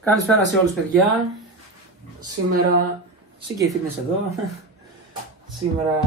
Καλησπέρα σε όλους παιδιά. Σήμερα, CK Fitness εδώ. Σήμερα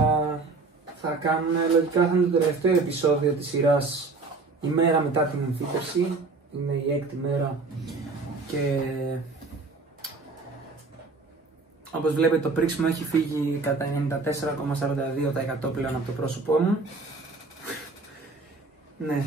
θα κάνουμε, λογικά θα είναι το τελευταίο επεισόδιο της σειράς η μέρα μετά την εμφύτευση. Είναι η έκτη μέρα και όπως βλέπετε το πρίξιμο έχει φύγει κατά 94,42% πλέον από το πρόσωπό μου. ναι,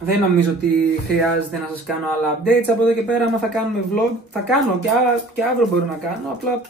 δεν νομίζω ότι χρειάζεται να σας κάνω άλλα updates. Από εδώ και πέρα, άμα θα κάνουμε vlog, θα κάνω και, και αύριο μπορώ να κάνω. Απλά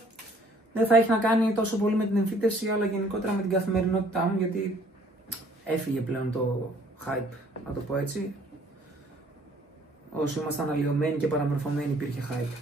δεν θα έχει να κάνει τόσο πολύ με την εμφύτευση, αλλά γενικότερα με την καθημερινότητά μου, γιατί έφυγε πλέον το hype, να το πω έτσι. Όσοι ήμασταν αλλοιωμένοι και παραμορφωμένοι υπήρχε hype.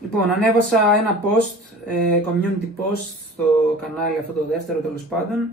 Λοιπόν, ανέβασα ένα post, ε, community post στο κανάλι αυτό το δεύτερο τέλος πάντων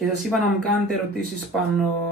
και σας είπα να μου κάνετε ερωτήσεις πάνω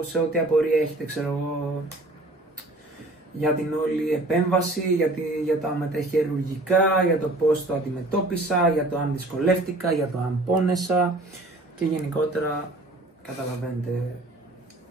σε ό,τι απορία έχετε, ξέρω εγώ, για την όλη επέμβαση, για, τη, για τα μεταχειρουργικά, για το πώς το αντιμετώπισα, για το αν δυσκολεύτηκα, για το αν πόνεσα και γενικότερα καταλαβαίνετε.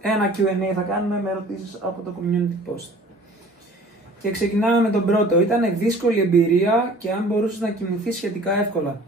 Ένα Q&A θα κάνουμε με ερωτήσεις από το community post. Και ξεκινάμε με τον πρώτο. Ήταν δύσκολη εμπειρία και αν μπορούσες να κοιμηθείς σχετικά εύκολα.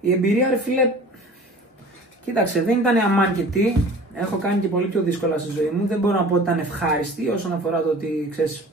Η εμπειρία, ρε φίλε, κοίταξε, δεν ήταν αμάν και τι. Έχω κάνει και πολύ πιο δύσκολα στη ζωή μου. Δεν μπορώ να πω ότι ήταν ευχάριστη όσον αφορά το ότι ξέρεις,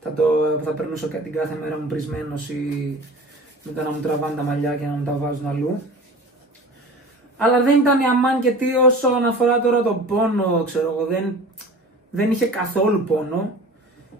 θα, το, θα περνούσα την κάθε μέρα μου πρισμένο ή μετά να μου τραβάνε τα μαλλιά και να μου τα βάζουν αλλού. Αλλά δεν ήταν η αμάν και τι όσον αφορά τώρα τον πόνο, ξέρω εγώ. Δεν, δεν είχε καθόλου πόνο.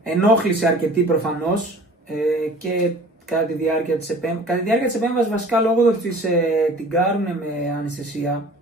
Ενόχλησε αρκετή προφανώς ε, και κατά τη διάρκεια της επέμβασης. Κατά τη διάρκεια της επέμβασης βασικά λόγω ότι ε, την κάνουν με αναισθησία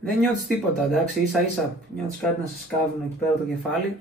δεν νιώθεις τίποτα εντάξει ίσα ίσα νιώθεις κάτι να σε σκάβουν εκεί πέρα το κεφάλι.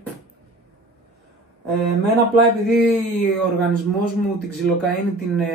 Ε, μένα απλά επειδή ο οργανισμός μου την ξυλοκαίνη την ε,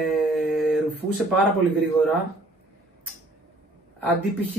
ρουφούσε πάρα πολύ γρήγορα Αντί π.χ.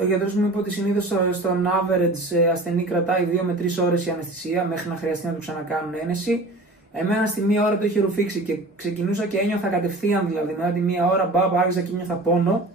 ο γιατρός μου είπε ότι συνήθως στον average ε, ασθενή κρατάει 2 με 3 ώρες η αναισθησία μέχρι να χρειαστεί να του ξανακάνουν ένεση. Εμένα στη μία ώρα το είχε ρουφήξει και ξεκινούσα και ένιωθα κατευθείαν δηλαδή. Μετά τη μία ώρα μπα, άρχισα και ένιωθα πόνο.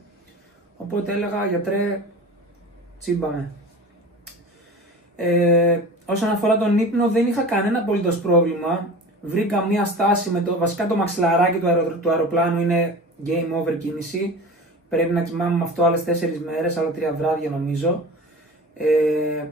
Οπότε έλεγα γιατρέ, τσίμπαμε. Ε, όσον αφορά τον ύπνο, δεν είχα κανένα απολύτως πρόβλημα. Βρήκα μία στάση με το. Βασικά το μαξιλαράκι του, αερο, του αεροπλάνου είναι game over κίνηση. Πρέπει να κοιμάμαι με αυτό άλλες 4 μέρες, άλλα 3 βράδια νομίζω. Ε,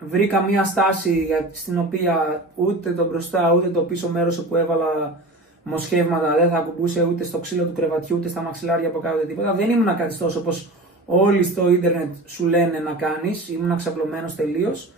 βρήκα μία στάση στην οποία ούτε το μπροστά ούτε το πίσω μέρος όπου έβαλα μοσχεύματα δεν θα ακουμπούσε ούτε στο ξύλο του κρεβατιού ούτε στα μαξιλάρια από κάτω τίποτα. Δεν ήμουν κάτι τόσο όπως όλοι στο ίντερνετ σου λένε να κάνεις, ήμουν ξαπλωμένος τελείως.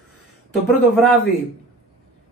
Το πρώτο βράδυ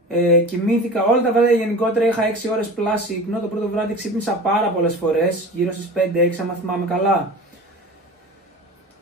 ε, κοιμήθηκα, όλα τα βράδια γενικότερα είχα 6 ώρες πλάση ύπνο, το πρώτο βράδυ ξύπνησα πάρα πολλές φορές, γύρω στις 5-6 αν θυμάμαι καλά.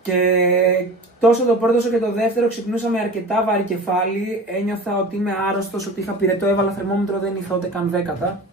Και τόσο το πρώτο όσο και το δεύτερο ξυπνούσα με αρκετά βαρύ κεφάλι. Ένιωθα ότι είμαι άρρωστος, ότι είχα πυρετό, έβαλα θερμόμετρο, δεν είχα ούτε καν δέκατα.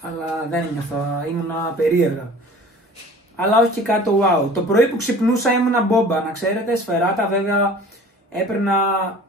Αλλά δεν ένιωθα, ήμουνα περίεργα. Αλλά όχι και κάτι wow. Το πρωί που ξυπνούσα ήμουνα μπόμπα, να ξέρετε, σφαιράτα βέβαια έπαιρνα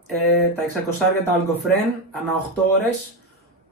ε, τα 600 τα αλγκοφρέν ανά 8 ώρες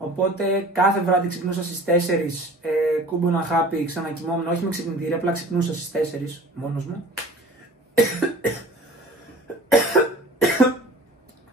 Οπότε κάθε βράδυ ξυπνούσα στις 4, ε, κούμπονα χάπι, ξανακοιμόμουν, όχι με ξυπνητήρια, απλά ξυπνούσα στις 4 μόνος μου.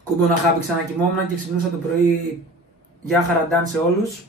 Κούμπο να χάπη ξανακοιμόμουν και ξυπνούσα το πρωί για χαραντάν σε όλους.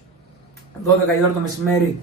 12 η ώρα το μεσημέρι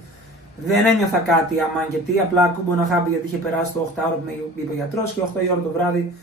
δεν ένιωθα κάτι αμάν και τι, απλά κούμπο να χάπη γιατί είχε περάσει το 8 ώρα που με είπε ο γιατρός και 8 η ώρα το βράδυ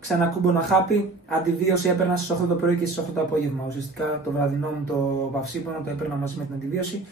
ξανά κούμπο να χάπη. Αντιβίωση έπαιρνα στις 8 το πρωί και στις 8 το απόγευμα. Ουσιαστικά το βραδινό μου το παυσίπονο το έπαιρνα μαζί με την αντιβίωση.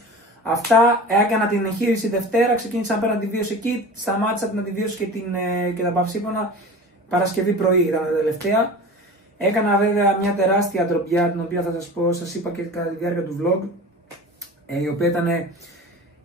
Αυτά έκανα την εγχείρηση Δευτέρα, ξεκίνησα να παίρνω αντιβίωση εκεί, σταμάτησα την αντιβίωση και, την, ε, και τα παυσίπονα Παρασκευή πρωί ήταν τα τελευταία. Έκανα βέβαια μια τεράστια ντροπιά την οποία θα σας πω, σας είπα και κατά τη διάρκεια του vlog, ε, η οποία ήταν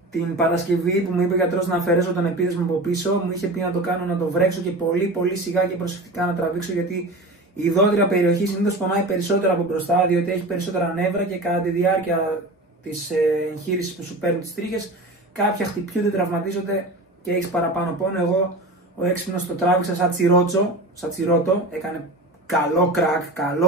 την Παρασκευή που μου είπε ο γιατρός να αφαιρέσω τον επίδεσμο από πίσω, μου είχε πει να το κάνω να το βρέξω και πολύ πολύ σιγά και προσεκτικά να τραβήξω γιατί η δόντρια περιοχή συνήθως πονάει περισσότερο από μπροστά, διότι έχει περισσότερα νεύρα και κατά τη διάρκεια τη ε, εγχείρηση που σου παίρνουν τις τρίχες, κάποια χτυπιούνται, τραυματίζονται και έχεις παραπάνω πόνο. Εγώ ο έξυπνος το τράβηξα σαν τσιρότσο, σαν τσιρότο, έκανε καλό κρακ, καλό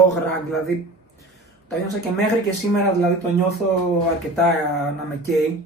γρακ, δηλαδή το νιώσα και μέχρι και σήμερα δηλαδή το νιώθω αρκετά να με καίει.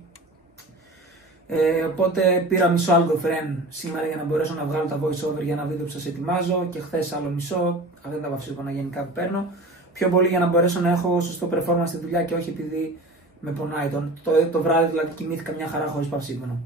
Ε, οπότε πήρα μισό αλγοφρέν σήμερα για να μπορέσω να βγάλω τα voice over για ένα βίντεο που σας ετοιμάζω και χθες άλλο μισό, αυτά είναι τα να γενικά που παίρνω. Πιο πολύ για να μπορέσω να έχω σωστό performance στη δουλειά και όχι επειδή με πονάει. Το, το, το βράδυ δηλαδή κοιμήθηκα μια χαρά χωρίς παυσίμενο.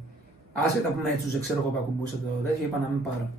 Άσχετα που με έτσουζε, ξέρω εγώ που ακουμπούσα το τέτοιο, είπα να μην πάρω.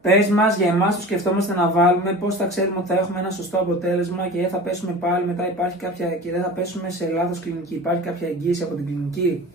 Πες μας για εμάς που σκεφτόμαστε να βάλουμε, πώς θα ξέρουμε ότι θα έχουμε ένα σωστό αποτέλεσμα και δεν θα πέσουμε πάλι μετά υπάρχει κάποια, και δεν θα πέσουμε σε λάθος κλινική. Υπάρχει κάποια εγγύηση από την κλινική;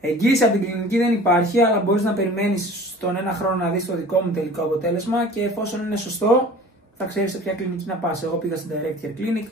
Εγγύηση από την κλινική δεν υπάρχει, αλλά μπορείς να περιμένεις στον ένα χρόνο να δεις το δικό μου τελικό αποτέλεσμα και εφόσον είναι σωστό, θα ξέρεις σε ποια κλινική να πας. Εγώ πήγα στην Direct Care Clinic.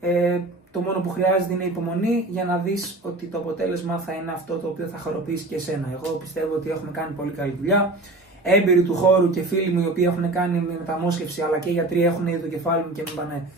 Ε, το μόνο που χρειάζεται είναι υπομονή για να δεις ότι το αποτέλεσμα θα είναι αυτό το οποίο θα χαροποιήσει και εσένα. Εγώ πιστεύω ότι έχουμε κάνει πολύ καλή δουλειά έμπειροι του χώρου και φίλοι μου οι οποίοι έχουν κάνει μεταμόσχευση αλλά και οι γιατροί έχουν δει το κεφάλι μου και μου είπαν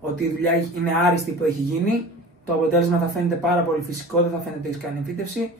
ότι η δουλειά είναι άριστη που έχει γίνει. Το αποτέλεσμα θα φαίνεται πάρα πολύ φυσικό, δεν θα φαίνεται ότι έχεις κάνει εμφύτευση.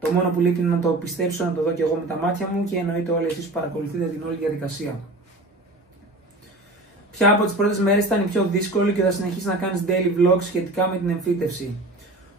Το μόνο που λείπει είναι να το πιστέψω, να το δω και εγώ με τα μάτια μου και εννοείται όλοι εσείς που παρακολουθείτε την όλη διαδικασία. Ποια από τις πρώτες μέρες ήταν η πιο δύσκολη και θα συνεχίσεις να κάνεις daily vlogs σχετικά με την εμφύτευση.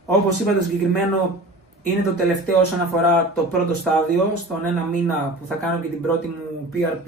Όπως είπα, το συγκεκριμένο είναι το τελευταίο όσον αφορά το πρώτο στάδιο, στον ένα μήνα που θα κάνω και την πρώτη μου PRP,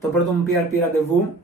το πρώτο μου PRP ραντεβού.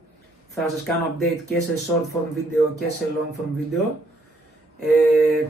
Θα σας κάνω update και σε short form video και σε long form video. Ε,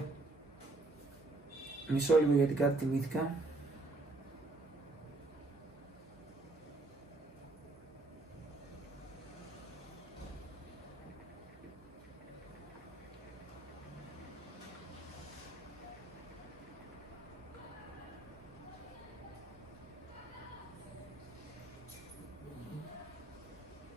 μισό λίγο γιατί κάτι τιμήθηκα.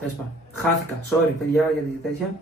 Τέσπα. Χάθηκα. Sorry, παιδιά, για τέτοια.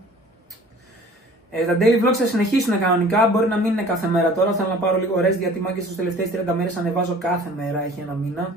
Ε, τα daily vlogs θα συνεχίσουν κανονικά. Μπορεί να μην είναι κάθε μέρα τώρα. Θέλω να πάρω λίγο ωραίε γιατί μάγκες στι τελευταίε 30 μέρες ανεβάζω κάθε μέρα. Έχει ένα μήνα.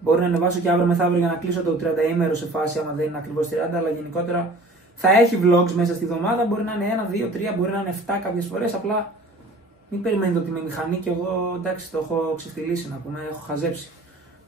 Μπορεί να ανεβάσω και αύριο μεθαύριο για να κλείσω το 30 ημέρο σε φάση άμα δεν είναι ακριβώς 30. Αλλά γενικότερα θα έχει vlogs μέσα στη εβδομάδα. Μπορεί να είναι 1, 2, 3, μπορεί να είναι 7 κάποιες φορές. Απλά μην περιμένετε ότι με μηχανή και εγώ εντάξει το έχω ξεφτυλίσει να πούμε. Έχω χαζέψει.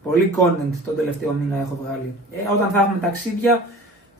Πολύ content τον τελευταίο μήνα έχω βγάλει. Ε, όταν θα έχουμε ταξίδια,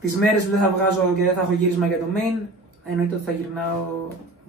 τις μέρες που δεν θα βγάζω και δεν θα έχω γύρισμα για το main, εννοείται ότι θα γυρνάω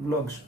vlogs.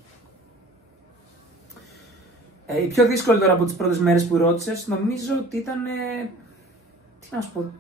Ε, η πιο δύσκολη τώρα από τις πρώτες μέρες που ρώτησες, νομίζω ότι ήταν. Ε, τι να σου πω.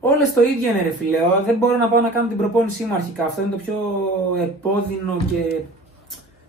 Όλες το ίδιο είναι ρε φιλέο. Δεν μπορώ να πάω να κάνω την προπόνησή μου αρχικά. Αυτό είναι το πιο επώδυνο και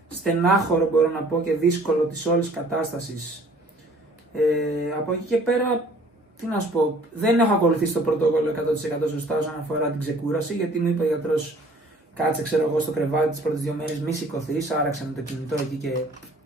στενάχωρο μπορώ να πω και δύσκολο της όλης κατάστασης. Ε, από εκεί και πέρα τι να σου πω, δεν έχω ακολουθήσει το πρωτόκολλο 100% σωστά όσον αφορά την ξεκούραση, γιατί μου είπε ο γιατρός, κάτσε ξέρω εγώ στο κρεβάτι τις πρώτες δύο μέρες, μη σηκωθείς, άραξε με το κινητό εκεί και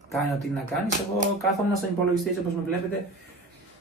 κάνει ό,τι να κάνεις. Εγώ κάθομαι στον υπολογιστή όπως με βλέπετε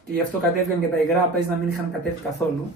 και γι' αυτό κατέβηκαν και τα υγρά, παίζει να μην είχαν κατέβει καθόλου.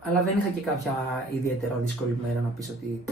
Αλλά δεν είχα και κάποια ιδιαίτερα δύσκολη μέρα να πεις ότι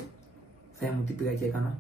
Θεέ μου τι πήγα και έκανα.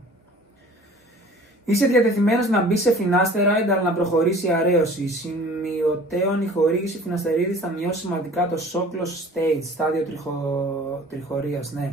Είσαι διατεθειμένος να μπεις σε φινάστερα αλλά να προχωρήσει η αρέωση. Σημειωτέων η χορήγηση φιναστερίδης θα μειώσει σημαντικά το σόκλος stage, στάδιο τριχο... τριχωρίας. Ναι.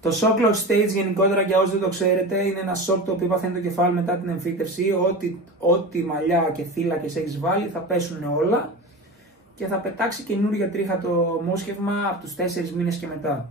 Το σόκλος stage γενικότερα για όσοι δεν το ξέρετε είναι ένα σοκ το οποίο παθαίνει το κεφάλι μετά την εμφύτευση. Ό,τι, ό,τι μαλλιά και θύλακες έχεις βάλει θα πέσουν όλα και θα πετάξει καινούργια τρίχα το μόσχευμα από τους 4 μήνες και μετά.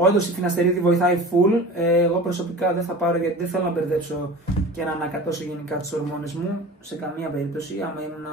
Όντως η φιναστερίδη βοηθάει full. Ε, εγώ προσωπικά δεν θα πάρω γιατί δεν θέλω να μπερδέψω και να ανακατώσω γενικά τι ορμόνες μου σε καμία περίπτωση. Άμα ήμουν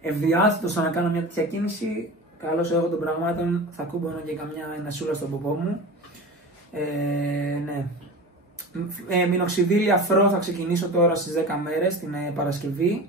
ευδιάθετος να κάνω μια τέτοια κίνηση, καλώς εγώ των πραγμάτων θα κούμπανα και καμιά ενασούλα στον ποπό μου. Ε, ναι. Ε, μηνοξιδίλη αφρό θα ξεκινήσω τώρα στις 10 μέρες την ε, Παρασκευή.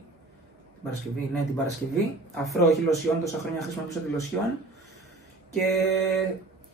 Την Παρασκευή, ναι την Παρασκευή. Αφρό, όχι λοσιόν, τόσα χρόνια χρησιμοποιούσα τη λοσιόν. Και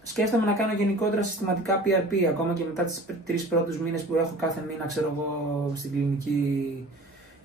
σκέφτομαι να κάνω γενικότερα συστηματικά PRP, ακόμα και μετά τις τρεις πρώτους μήνες που έχω κάθε μήνα, ξέρω εγώ, στην κλινική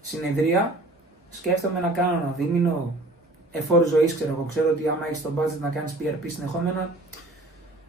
συνεδρία. Σκέφτομαι να κάνω ένα δίμηνο εφόρου ζωής, ξέρω εγώ. Ξέρω ότι άμα έχεις το budget να κάνεις PRP συνεχόμενα.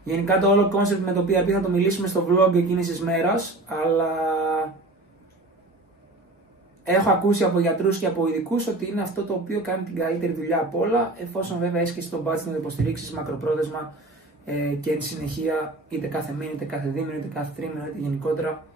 Γενικά το όλο concept με το PRP θα το μιλήσουμε στο vlog εκείνης τη μέρας, αλλά έχω ακούσει από γιατρούς και από ειδικούς ότι είναι αυτό το οποίο κάνει την καλύτερη δουλειά από όλα, εφόσον βέβαια έχεις και στο budget να το υποστηρίξεις μακροπρόθεσμα ε, και εν συνεχεία είτε κάθε μήνα, είτε κάθε δίμηνο, είτε κάθε τρίμηνο, είτε γενικότερα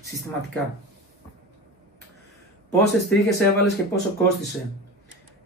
συστηματικά. Πόσες τρίχες έβαλες και πόσο κόστισε.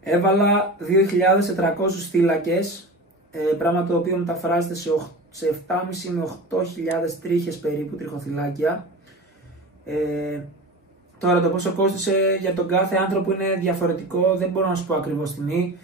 Έβαλα 2.400 θύλακες, ε, πράγμα το οποίο μεταφράζεται σε, σε 7.500 με 8.000 τρίχες περίπου τριχοθυλάκια. Ε, τώρα το πόσο κόστισε για τον κάθε άνθρωπο είναι διαφορετικό, δεν μπορώ να σου πω ακριβώς τιμή.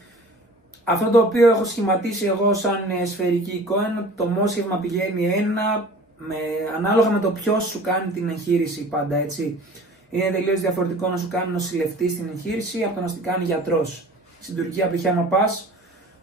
Αυτό το οποίο έχω σχηματίσει εγώ σαν ε, σφαιρική εικόνα, το μόσχευμα πηγαίνει ένα, με, ανάλογα με το ποιος σου κάνει την εγχείρηση πάντα έτσι. Είναι τελείως διαφορετικό να σου κάνει νοσηλευτής στην εγχείρηση από το να σου κάνει γιατρός. Στην Τουρκία, π.χ. άμα πας,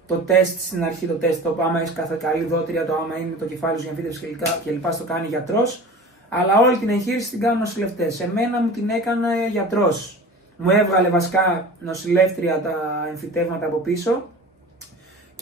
το τεστ στην αρχή, το τεστ, το άμα έχει κάθε καλή δότρια, το άμα είναι το κεφάλι σου για και λοιπά, το κάνει γιατρός. Αλλά όλη την εγχείρηση την κάνουν νοσηλευτές. Εμένα μου την έκανε γιατρός. Μου έβγαλε βασικά νοσηλεύτρια τα εμφυτεύματα από πίσω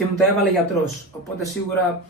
και μου τα έβαλε γιατρός. Οπότε σίγουρα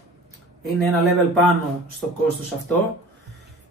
είναι ένα level πάνω στο κόστος αυτό.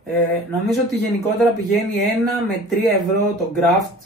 Ε, νομίζω ότι γενικότερα πηγαίνει 1 με 3 ευρώ το graft,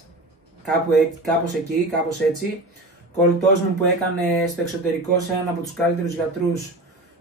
κάπου, κάπως εκεί, κάπως έτσι. Κολλητός μου που έκανε στο εξωτερικό σε έναν από τους καλύτερους γιατρούς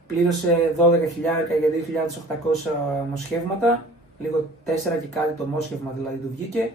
πλήρωσε 12.000 για 2.800 μοσχεύματα, λίγο 4 και κάτι το μόσχευμα δηλαδή του βγήκε.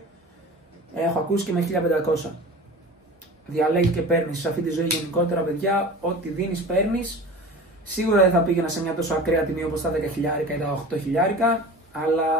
Έχω ακούσει και με 1.500. Διαλέγει και παίρνεις σε αυτή τη ζωή γενικότερα, παιδιά. Ό,τι δίνεις, παίρνεις. Σίγουρα δεν θα πήγαινα σε μια τόσο ακραία τιμή όπως τα 10 χιλιάρικα ή τα 8 χιλιάρικα, αλλά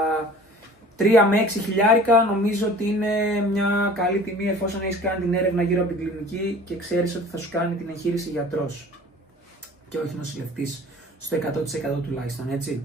3 με 6 χιλιάρικα νομίζω ότι είναι μια καλή τιμή εφόσον έχεις κάνει την έρευνα γύρω από την κλινική και ξέρεις ότι θα σου κάνει την εγχείρηση γιατρός και όχι νοσηλευτής στο 100% τουλάχιστον, έτσι.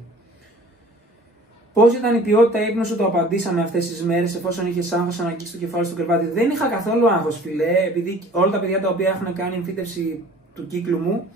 Πώς ήταν η ποιότητα ύπνου σου, το απαντήσαμε αυτές τις μέρες, εφόσον είχες άγχος να αγγίξει το κεφάλι στο κρεβάτι. Δεν είχα καθόλου άγχος, φιλέ, επειδή όλα τα παιδιά τα οποία έχουν κάνει εμφύτευση του κύκλου μου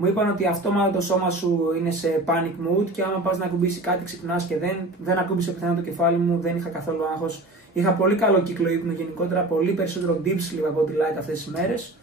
μου είπαν ότι αυτόματα το σώμα σου είναι σε panic mood και άμα πας να ακουμπήσει κάτι ξυπνάς και δεν, δεν ακούμπησε πιθανό το κεφάλι μου, δεν είχα καθόλου άγχος. Είχα πολύ καλό κύκλο ύπνου γενικότερα, πολύ περισσότερο deep sleep από ό,τι light αυτές τις μέρες.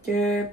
Και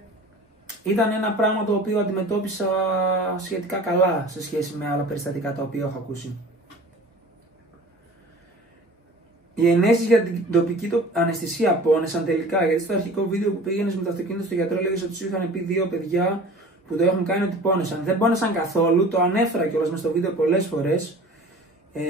ήταν ένα πράγμα το οποίο αντιμετώπισα σχετικά καλά σε σχέση με άλλα περιστατικά τα οποία έχω ακούσει. Οι ενέσεις για την τοπική αναισθησία πόνεσαν τελικά, γιατί στο αρχικό βίντεο που πήγαινες με το αυτοκίνητο στο γιατρό λέγες ότι σου είχαν πει δύο παιδιά που το έχουν κάνει ότι πόνεσαν. Δεν πόνεσαν καθόλου, το ανέφερα κιόλας μες στο βίντεο πολλές φορές. Ε,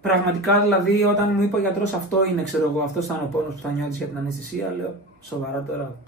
πραγματικά δηλαδή όταν μου είπε ο γιατρός αυτό είναι, ξέρω εγώ, αυτός ήταν ο πόνος που θα νιώθεις για την αναισθησία, λέω σοβαρά τώρα.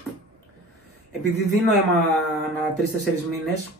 Επειδή δίνω αίμα ανά τρει-τέσσερι μήνες,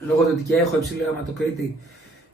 λόγω του ότι και έχω υψηλό αιματοκρίτη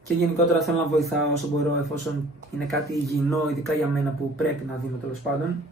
και γενικότερα θέλω να βοηθάω όσο μπορώ εφόσον είναι κάτι υγιεινό, ειδικά για μένα που πρέπει να δίνω τέλος πάντων.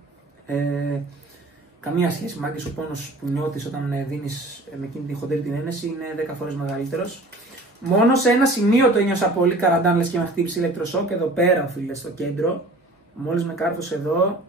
Ε, καμία σχέση. Μάγκε ο πόνος που νιώθεις όταν ε, δίνεις ε, με εκείνη την χοντρή την ένεση είναι 10 φορές μεγαλύτερος. Μόνο σε ένα σημείο το ένιωσα πολύ καραντάν, λες και με χτύπησε ηλεκτροσόκ εδώ πέρα, φίλε, στο κέντρο. Μόλις με κάρφωσε εδώ,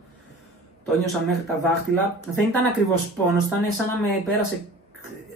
το ένιωσα μέχρι τα δάχτυλα. Δεν ήταν ακριβώς πόνος, ήταν σαν να με πέρασε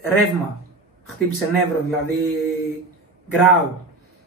ρεύμα. Χτύπησε νεύρο, δηλαδή γκράου.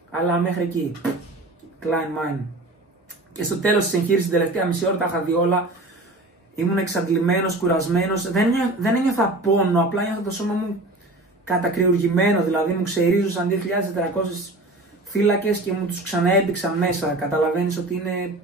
Αλλά μέχρι εκεί. Klein mine. Και στο τέλος της εγχείρησης, την τελευταία μισή ώρα, τα είχα δει όλα. Ήμουν εξαντλημένος, κουρασμένος. Δεν, δεν ένιωθα πόνο, απλά ένιωθα το σώμα μου κατακριουργημένο, δηλαδή μου ξερίζωσαν 2.400 φύλακες και μου τους ξαναέμπηξαν μέσα. Καταλαβαίνεις ότι είναι.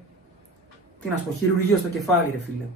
Τι να σου πω, χειρουργείο στο κεφάλι, ρε φίλε.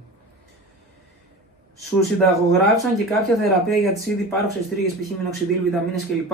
Σου συνταγογράφησαν και κάποια θεραπεία για τις ήδη υπάρχουσες τρίγες, π.χ. μηνοξιδίλη, βιταμίνες κλπ.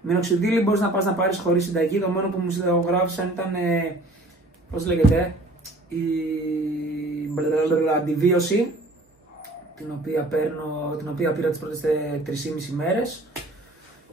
Μηνοξιδίλη μπορείς να πας να πάρεις χωρίς συνταγή. Το μόνο που μου συνταγογράφησαν ήταν. Ε, Πώς λέγεται, η αντιβίωση την οποία, παίρνω, την οποία πήρα τις πρώτες 3,5 μέρες.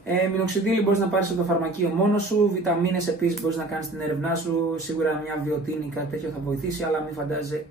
Ε, μηνοξιδίλη μπορείς να πάρεις από το φαρμακείο μόνος σου, βιταμίνες επίσης μπορείς να κάνεις την έρευνά σου, σίγουρα μια βιοτίνη κάτι τέτοιο θα βοηθήσει, αλλά μην φαντάζεσαι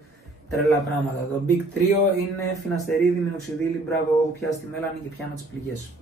τρελά πράγματα. Το Big Trio είναι φιναστερίδι, μηνοξιδίλη, μπράβο, έχω πιάσει τη μέλανη και πιάνω τις πληγές.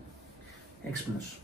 Έξυπνος.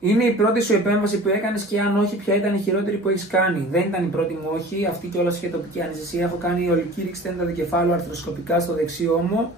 Είναι η πρώτη σου επέμβαση που έκανες και αν όχι, ποια ήταν η χειρότερη που έχεις κάνει. Δεν ήταν η πρώτη μου, όχι. Αυτή και όλα είχε τοπική ανησυχία. Έχω κάνει ολική ρήξη τέντα δικεφάλου αρθροσκοπικά στο δεξιό μου,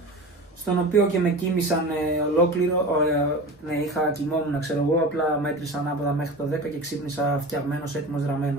στον οποίο και με κοίμησαν ε, ολόκληρο. Ε, ναι, είχα κοιμόμουν, ξέρω εγώ, απλά μέτρησα ανάποδα μέχρι το 10 και ξύπνησα φτιαγμένος, έτοιμος, δραμμένο.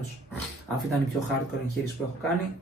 Αυτή ήταν η πιο hardcore εγχείρηση που έχω κάνει.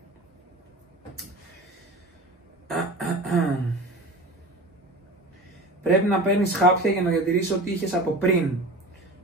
Πρέπει να παίρνεις χάπια για να διατηρήσεις ό,τι είχες από πριν.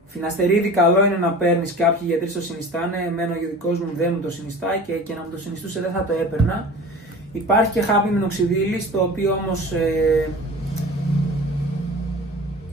Φιναστερίδι καλό είναι να παίρνεις, κάποιοι γιατροί το συνιστάνε. Εμένα ο δικός μου δεν μου το συνιστάει και, και να μου το συνιστούσε δεν θα το έπαιρνα. Υπάρχει και χάπι μηνοξιδίλη, το οποίο όμως ε,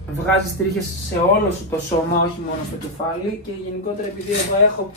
βγάζει τρίχε σε όλο σου το σώμα, όχι μόνο στο κεφάλι. Και γενικότερα επειδή εγώ έχω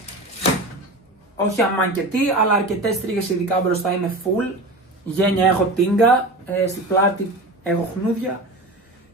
όχι αμανκετή, αλλά αρκετές τρίχε, ειδικά μπροστά είμαι full. Γένια έχω τίνγκα, ε, στην πλάτη έχω χνούδια.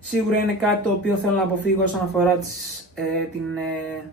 Σίγουρα είναι κάτι το οποίο θέλω να αποφύγω όσον αφορά τις, ε, την, ε,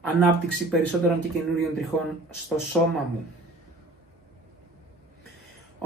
ανάπτυξη περισσότερων και καινούριων τριχών στο σώμα μου.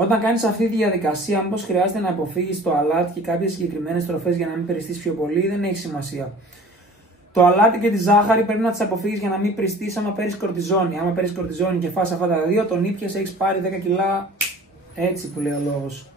Όταν κάνεις αυτή τη διαδικασία, μήπως χρειάζεται να αποφύγεις το αλάτι και κάποιες συγκεκριμένες τροφές για να μην περιστείς πιο πολύ, δεν έχει σημασία. Το αλάτι και τη ζάχαρη πρέπει να τις αποφύγεις για να μην πριστεί άμα παίρνεις κορτιζόνη. Άμα παίρνεις κορτιζόνη και φας αυτά τα δύο, τον ήπια, έχεις πάρει 10 κιλά έτσι που λέει ο λόγος.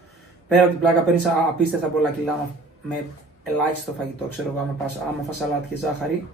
Πέρα από την πλάκα παίρνεις απίστευτα πολλά κιλά με ελάχιστο φαγητό, ξέρω εγώ, άμα, πας, άμα φας αλάτι και ζάχαρη.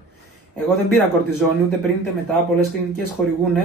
Εγώ δεν πήρα κορτιζόνη ούτε πριν ούτε μετά. Πολλές κλινικές χορηγούν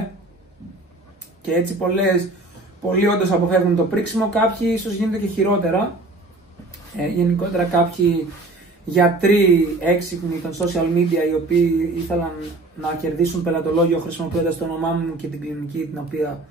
και έτσι πολλές Πολλοί όντως αποφεύγουν το πρίξιμο, κάποιοι ίσως γίνονται και χειρότερα. Ε, γενικότερα κάποιοι γιατροί έξυπνοι των social media οι οποίοι ήθελαν να κερδίσουν πελατολόγιο χρησιμοποιώντας το όνομά μου και την κλινική την οποία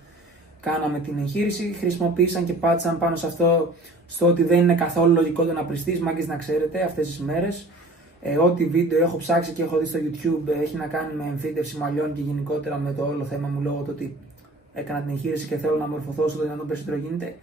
κάναμε την εγχείρηση, χρησιμοποίησαν και πάτησαν πάνω σε αυτό στο ότι δεν είναι καθόλου λογικό το να πριστεί, μάγκες να ξέρετε αυτές τις μέρες. Ε, ό,τι βίντεο έχω ψάξει και έχω δει στο YouTube έχει να κάνει με εμφύτευση μαλλιών και γενικότερα με το όλο θέμα μου λόγω του ότι έκανα την εγχείρηση και θέλω να μορφωθώ όσο το δυνατόν περισσότερο γίνεται.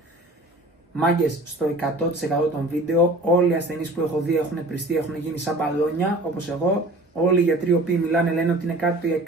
Μάγκες, στο 100% των βίντεο, όλοι οι ασθενείς που έχω δει έχουν πριστεί, έχουν γίνει σαν μπαλόνια, όπως εγώ. Όλοι οι γιατροί οι οποίοι μιλάνε λένε ότι είναι κάτι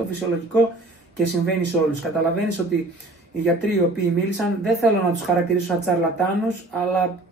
100% φυσιολογικό και συμβαίνει σε όλους. Καταλαβαίνεις ότι οι γιατροί οι οποίοι μίλησαν δεν θέλω να τους χαρακτηρίσω σαν τσαρλατάνους, αλλά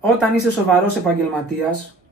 όταν είσαι σοβαρός επαγγελματίας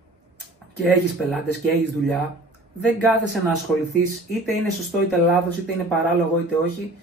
και έχεις πελάτες και έχεις δουλειά, δεν κάθεσαι να ασχοληθείς, είτε είναι σωστό είτε λάθος, είτε είναι παράλογο είτε όχι,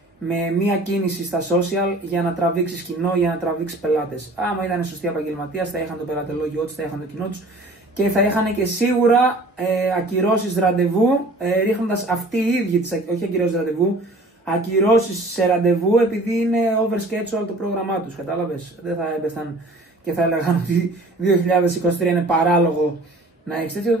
με μία κίνηση στα social για να τραβήξεις κοινό, για να τραβήξεις πελάτες. Άμα ήταν σωστοί επαγγελματία, θα είχαν το πελατελόγιο τους, θα είχαν το κοινό τους και θα είχαν και σίγουρα ε, ακυρώσεις ραντεβού, ε, ρίχνοντας αυτοί οι ίδιοι, τις, όχι ακυρώσεις ραντεβού, ακυρώσεις σε ραντεβού επειδή είναι overschedule το πρόγραμμά τους. Κατάλαβες; Δεν θα έπεφταν και θα έλεγαν ότι 2023 είναι παράλογο να έχεις τέτοιο.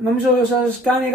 Νομίζω σας κάνει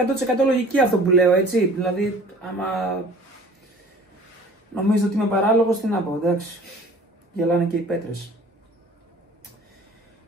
100% λογική αυτό που λέω, έτσι. Δηλαδή, άμα νομίζω ότι είμαι παράλογος, τι να πω, εντάξει. Γελάνε και οι πέτρες.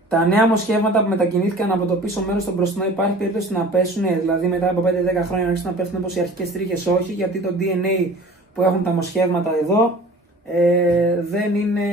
Τα νέα μοσχεύματα που μετακινήθηκαν από το πίσω μέρος στο μπροστινό υπάρχει περίπτωση να πέσουν, δηλαδή μετά από 5-10 χρόνια να αρχίσουν να πέφτουν όπως οι αρχικές τρίχες, όχι, γιατί το DNA που έχουν τα μοσχεύματα εδώ ε, δεν είναι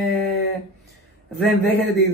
δεν δέχεται τη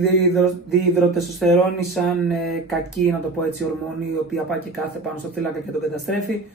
διυδροτεστοστερόνη σαν ε, κακή, να το πω έτσι, ορμόνη, η οποία πάει και κάθε πάνω στο θύλακα και τον καταστρέφει.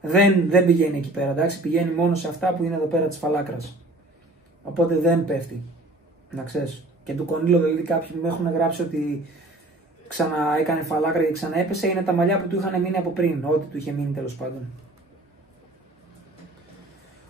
Δεν, δεν πηγαίνει εκεί πέρα, εντάξει, πηγαίνει μόνο σε αυτά που είναι εδώ πέρα της φαλάκρας. Οπότε δεν πέφτει. Να ξέρεις. Και του κονίλο, δηλαδή, κάποιοι μου έχουν γράψει ότι ξανά έκανε φαλάκρα και ξανά έπεσε, είναι τα μαλλιά που του είχαν μείνει από πριν, ό,τι του είχε μείνει τέλος πάντων.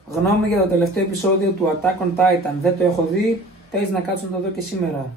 Γνώμη για το τελευταίο επεισόδιο του Attack on Titan. Δεν το έχω δει. Παίζει να κάτσω να το δω και σήμερα.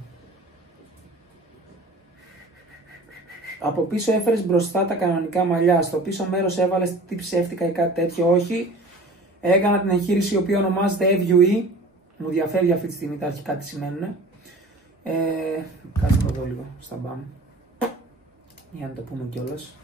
Από πίσω έφερες μπροστά τα κανονικά μαλλιά. Στο πίσω μέρος έβαλες τι ψεύτικα ή κάτι τέτοιο. Όχι. Έκανα την εγχείρηση η οποία ονομάζεται FUE. Μου διαφεύγει αυτή τη στιγμή τα αρχικά τι σημαίνουν. Ε, κάτσε το δω λίγο στα μπαμ. Για να το πούμε κιόλας.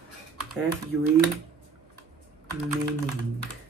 FUE meaning.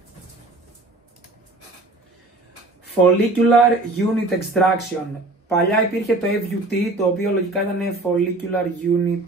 Follicular Unit Extraction. Παλιά υπήρχε το FUT, το οποίο λογικά ήταν Follicular Unit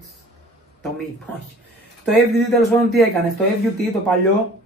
τομή. Όχι. Το FUT τέλος πάντων τι έκανε. Το FUT το παλιό,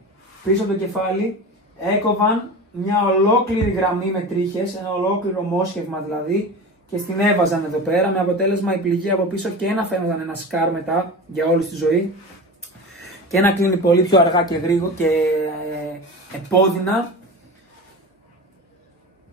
πίσω το κεφάλι, έκοβαν μια ολόκληρη γραμμή με τρίχες, ένα ολόκληρο μόσχευμα δηλαδή, και στην έβαζαν εδώ πέρα με αποτέλεσμα η πληγή από πίσω και ένα φαίνονταν ένα σκάρ μετά για όλη τη ζωή και ένα κλείνει πολύ πιο αργά και γρήγορα και ε, επώδυνα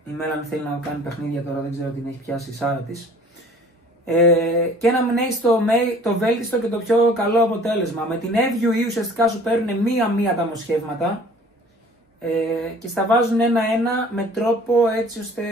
η Μέλαν θέλει να κάνει παιχνίδια τώρα, δεν ξέρω την έχει πιάσει η Σάρα της. Ε, και να μην έχει το, το βέλτιστο και το πιο καλό αποτέλεσμα. Με την FUE ουσιαστικά σου παίρνουν μία-μία τα μοσχεύματα ε, και στα βάζουν ένα-ένα με τρόπο έτσι ώστε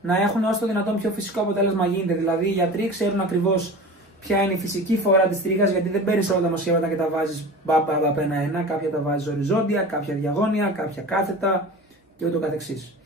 να έχουν όσο το δυνατόν πιο φυσικό αποτέλεσμα γίνεται. Δηλαδή οι γιατροί ξέρουν ακριβώς ποια είναι η φυσική φορά της τρίχας, γιατί δεν παίρνεις όλα τα μοσχεύματα και τα βάζεις μπαπ ένα-ένα. Κάποια τα βάζεις οριζόντια, κάποια διαγώνια, κάποια κάθετα και ούτω καθεξής.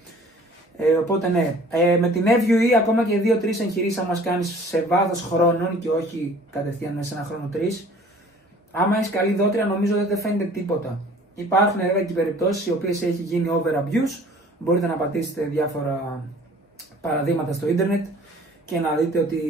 Ε, οπότε ναι, ε, με την FUE ακόμα και 2-3 εγχειρήσεις, αν μας κάνεις σε βάθος χρόνων και όχι κατευθείαν μέσα σε ένα χρόνο 3, άμα έχει καλή δότρια, νομίζω ότι δεν φαίνεται τίποτα. Υπάρχουν βέβαια και περιπτώσεις οι οποίες έχει γίνει over abuse. Μπορείτε να πατήσετε διάφορα παραδείγματα στο ίντερνετ και να δείτε ότι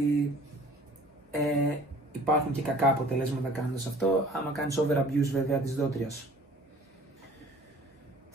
ε, υπάρχουν και κακά αποτελέσματα κάνοντας αυτό, άμα κάνεις over abuse βέβαια της δότριας.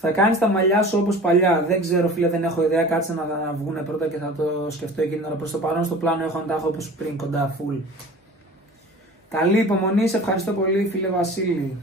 Θα κάνεις τα μαλλιά σου όπως παλιά. Δεν ξέρω, φίλε, δεν έχω ιδέα. Κάτσε να, να βγουν πρώτα και θα το σκεφτώ εκείνη την ώρα. Προς το παρόν στο πλάνο έχω να τα έχω όπως πριν, κοντά, full. Καλή υπομονή, σε ευχαριστώ πολύ, φίλε Βασίλη.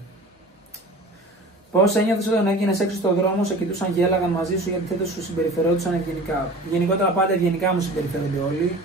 Πώς ένιωθες όταν έβγαινε έξω στον δρόμο, σε κοιτούσαν και έλαγαν μαζί σου ή αντιθέτω σου συμπεριφερόντουσαν ευγενικά; Γενικότερα πάντα ευγενικά μου συμπεριφέρονται όλοι.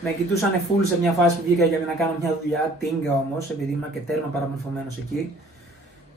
Με κοιτούσαν full σε μια φάση που βγήκα για να κάνω μια δουλειά, τίνγκα όμως, επειδή ήμουν και τέρμα παραμορφωμένος εκεί.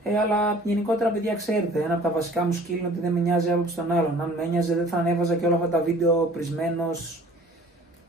Ε, αλλά γενικότερα, παιδιά, ξέρετε, ένα από τα βασικά μου σκύλ είναι ότι δεν με νοιάζει άλλο τον άλλον. Αν με νοιάζει, δεν θα ανέβαζα και όλα αυτά τα βίντεο πρισμένος,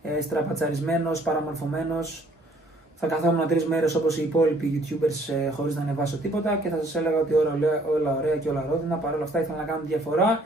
ε, στραπατσαρισμένος, παραμορφωμένος. Θα καθόμουν τρεις μέρες όπως οι υπόλοιποι YouTubers ε, χωρίς να ανεβάσω τίποτα και θα σας έλεγα ότι όλα, όλα ωραία και όλα ρόδινα. Παρ' όλα αυτά ήθελα να κάνω διαφορά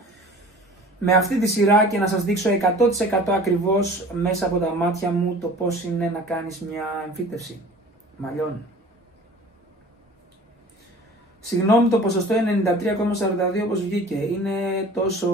με αυτή τη σειρά και να σας δείξω 100% ακριβώς μέσα από τα μάτια μου το πώς είναι να κάνεις μια εμφύτευση μαλλιών. Συγγνώμη, το ποσοστό είναι 93,42 όπως βγήκε. Είναι τόσο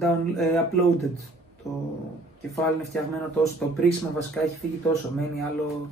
down, ε, uploaded. Το κεφάλι είναι φτιαγμένο τόσο. Το πρίσμα βασικά έχει φύγει τόσο. Μένει άλλο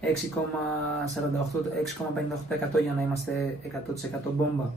6,58 για να είμαστε 100% μπόμπα.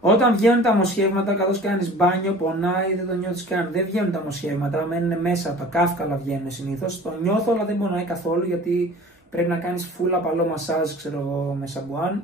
Όταν βγαίνουν τα μοσχεύματα, καθώς κάνεις μπάνιο, πονάει, δεν το νιώθεις καν. Δεν βγαίνουν τα μοσχεύματα, μένουν μέσα, τα κάφκαλα βγαίνουν συνήθως. Το νιώθω, αλλά δεν πονάει καθόλου γιατί πρέπει να κάνεις φούλα παλό μασάζ, ξέρω εγώ, με σαμπουάν.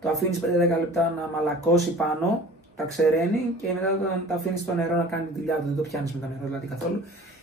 Το αφήνεις 5-10 λεπτά να μαλακώσει πάνω, τα ξεραίνει και μετά τα αφήνεις στο νερό να κάνει τη δουλειά του. Δεν το πιάνεις με το νερό δηλαδή καθόλου.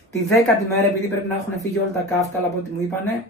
Τη δέκατη μέρα, επειδή πρέπει να έχουν φύγει όλα τα κάφκαλα από ό,τι μου είπανε,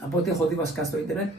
από ό,τι έχω δει βασικά στο Ιντερνετ,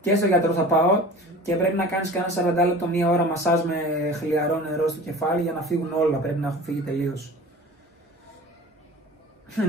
και στο γιατρό θα πάω και πρέπει να κάνεις κανένα 40 λεπτό μία ώρα μασάζ με χλιαρό νερό στο κεφάλι για να φύγουν όλα. Πρέπει να έχουν φύγει τελείως.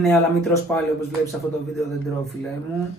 ναι, αλλά μην τρως πάλι όπως βλέπεις αυτό το βίντεο, δεν τρώω, φιλέ μου.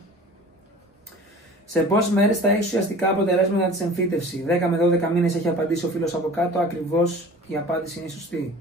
Σε πόσες μέρες θα έχεις ουσιαστικά αποτελέσματα της εμφύτευσης; 10 με 12 μήνες έχει απαντήσει ο φίλος από κάτω. Ακριβώς η απάντηση είναι σωστή.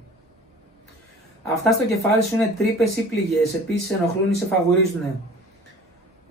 Αυτά στο κεφάλι σου είναι τρύπες ή πληγές. Επίσης ενοχλούν ή σε φαβορίζουν.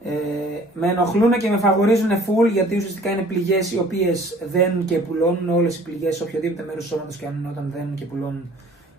Ε, με ενοχλούν και με φαγορίζουν full γιατί ουσιαστικά είναι πληγές οι οποίες δένουν και πουλώνουν. Όλες οι πληγές σε οποιοδήποτε μέρος του σώματος και αν όταν δένουν και πουλώνουν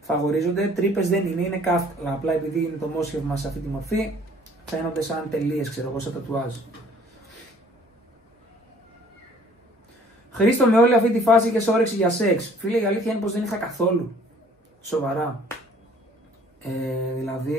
φαγορίζονται. Τρύπες δεν είναι, είναι κάφτλα. Απλά επειδή είναι το μόσχευμα σε αυτή τη μορφή, φαίνονται σαν τελείες, ξέρω εγώ, σαν τατουάζ. Χρήστο με όλη αυτή τη φάση και όρεξη για σεξ. Φίλε, η αλήθεια είναι πως δεν είχα καθόλου. Σοβαρά. Ε, δηλαδή,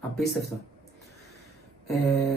απίστευτο. Ε,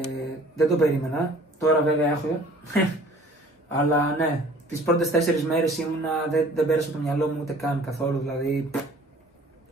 δεν το περίμενα. Τώρα βέβαια έχω. Αλλά ναι, τις πρώτες τέσσερις μέρες ήμουνα, δεν, δεν πέρασε το μυαλό μου ούτε καν καθόλου. Δηλαδή,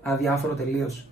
αδιάφορο τελείως.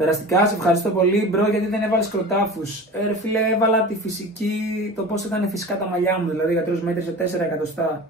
Περαστικά, σε ευχαριστώ πολύ, bro, γιατί δεν έβαλες κροτάφους. Ε, ρε φίλε, έβαλα τη φυσική, το πώς ήταν φυσικά τα μαλλιά μου. Δηλαδή, γιατρός μέτρησε 4 εκατοστά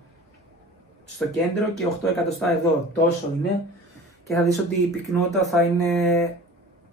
στο κέντρο και 8 εκατοστά εδώ. Τόσο είναι. Και θα δεις ότι η πυκνότητα θα είναι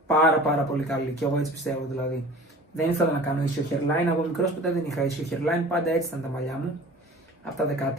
πάρα πάρα πολύ καλή και εγώ έτσι πιστεύω δηλαδή. Δεν ήθελα να κάνω ίσιο hairline, από μικρός ποτέ δεν είχα ίσιο hairline, πάντα έτσι ήταν τα μαλλιά μου. Από τα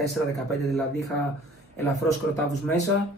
14-15 δηλαδή είχα ελαφρώς κροτάβους μέσα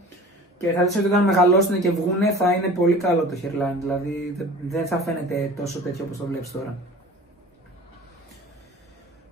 και θα δεις ότι όταν μεγαλώσουν και βγούνε θα είναι πολύ καλό το hairline, δηλαδή δεν θα φαίνεται τόσο τέτοιο όπως το βλέπεις τώρα.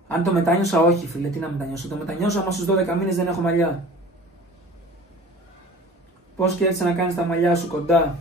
Αν το μετάνιωσα, όχι φίλε, τι να μετανιώσω. Το μετανιώσω άμα στους 12 μήνες δεν έχω μαλλιά. Πώς και έτσι να κάνεις τα μαλλιά σου κοντά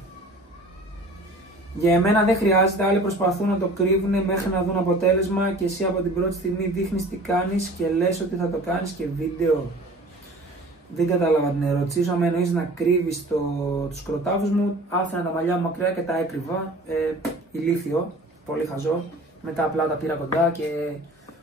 για εμένα δεν χρειάζεται, άλλοι προσπαθούν να το κρύβουν μέχρι να δουν αποτέλεσμα και εσύ από την πρώτη στιγμή δείχνεις τι κάνεις και λες ότι θα το κάνεις και βίντεο. Δεν κατάλαβα την ερώτησή σου, αν εννοείς να κρύβεις το, τους κροτάφους μου, άφηνα τα μαλλιά μου μακριά και τα έκρυβα, ε, ηλίθιο, πολύ χαζό. Μετά απλά τα πήρα κοντά και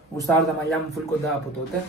γουστάρω τα μαλλιά μου πολύ κοντά από τότε.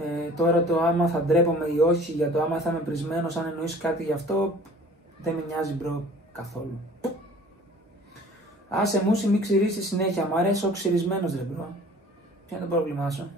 Ε, τώρα το άμα θα ντρέπομαι ή όχι για το άμα θα είμαι πρησμένος, αν εννοείς κάτι γι' αυτό, δεν με νοιάζει bro καθόλου. Άσε μούσι μη ξυρίζεις συνέχεια, μου αρέσει ο ξυρισμένος ρε bro. Ποιο είναι το πρόβλημά σου;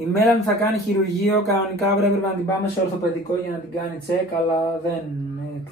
Η Μέλαν θα κάνει χειρουργείο, κανονικά πρέπει να την πάμε σε ορθοπαιδικό για να την κάνει τσεκ, αλλά δεν,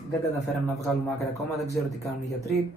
δεν καταφέραμε να βγάλουμε άκρη ακόμα, δεν ξέρω τι κάνουν οι γιατροί.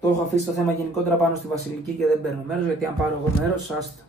Το έχω αφήσει το θέμα γενικότερα πάνω στη Βασιλική και δεν παίρνω μέρος, γιατί αν πάρω εγώ μέρος, άστο.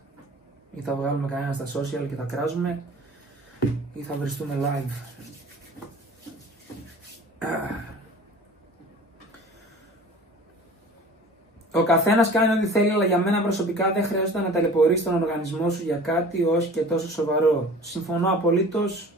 Ή θα βγάλουμε κανένα στα social και θα κράζουμε, ή θα βριστούμε live. Ο καθένας κάνει ό,τι θέλει, αλλά για μένα προσωπικά δεν χρειάζεται να ταλαιπωρείς τον οργανισμό σου για κάτι όχι και τόσο σοβαρό. Συμφωνώ απολύτως,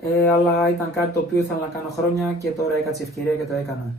ε, αλλά ήταν κάτι το οποίο ήθελα να κάνω χρόνια και τώρα έκατσε ευκαιρία και το έκανα.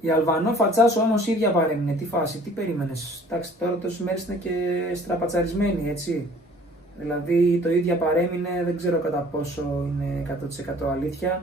Η Αλβανό φατσάς όμως ίδια παρέμεινε. Τι φάση, τι περίμενες; Εντάξει, τώρα τόσες μέρες είναι και στραπατσαρισμένη, έτσι. Δηλαδή το ίδιο παρέμεινε, δεν ξέρω κατά πόσο είναι 100% αλήθεια.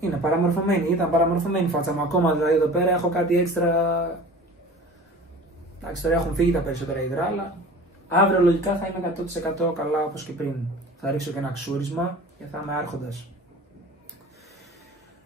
Είναι παραμορφωμένη, ήταν παραμορφωμένη η φάτσα μου. Ακόμα δηλαδή εδώ πέρα έχω κάτι έξτρα. Εντάξει, τώρα έχουν φύγει τα περισσότερα υγρά, αλλά αύριο λογικά θα είμαι 100% καλά όπως και πριν. Θα ρίξω και ένα ξούρισμα και θα είμαι άρχοντας.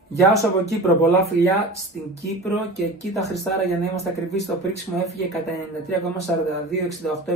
Γεια σου από Κύπρο, πολλά φιλιά στην Κύπρο και εκεί τα Χριστάρα για να είμαστε ακριβείς στο πρίξιμο έφυγε κατά 93,42, 68,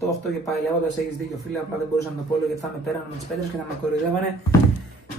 78, 8 και πάλι λέγοντας έχεις δίκιο φίλε, απλά δεν μπορούσα να το πω γιατί θα με πέρανε με τις πέτρες και θα με κορυδεύανε.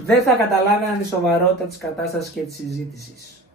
Δεν θα καταλάβαιναν τη σοβαρότητα της κατάστασης και της συζήτησης.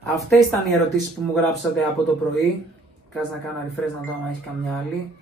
Αυτές ήταν οι ερωτήσεις που μου γράψατε από το πρωί. Κάτσε να κάνω refresh να δω αν έχει καμιά άλλη.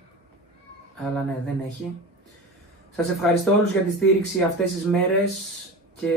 Αλλά ναι, δεν έχει. Σας ευχαριστώ όλους για τη στήριξη αυτές τις μέρες και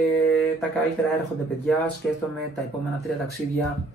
τα καλύτερα έρχονται παιδιά. Σκέφτομαι τα επόμενα τρία ταξίδια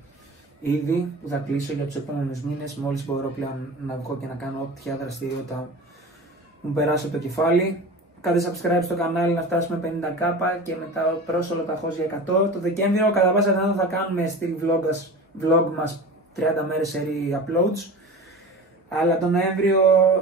ήδη που θα κλείσω για τους επόμενους μήνες μόλις μπορώ πλέον να βγω και να κάνω όποια δραστηριότητα μου περάσει από το κεφάλι. Κάντε subscribe στο κανάλι να φτάσουμε 50k και μετά πρόσωλο ταχώς για 100. Το Δεκέμβριο κατά πάσα πιθανότητα θα κάνουμε στυλ vlog, vlog μας 30 μέρες σερή uploads. Αλλά τον Νοέμβριο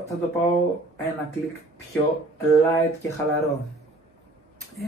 θα το πάω ένα κλικ πιο light και χαλαρό.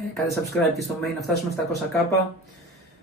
Ε, κάντε subscribe και στο main να φτάσουμε 700k.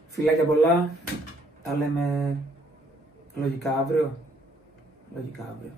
Φιλάκια πολλά. Τα λέμε λογικά αύριο. Λογικά αύριο.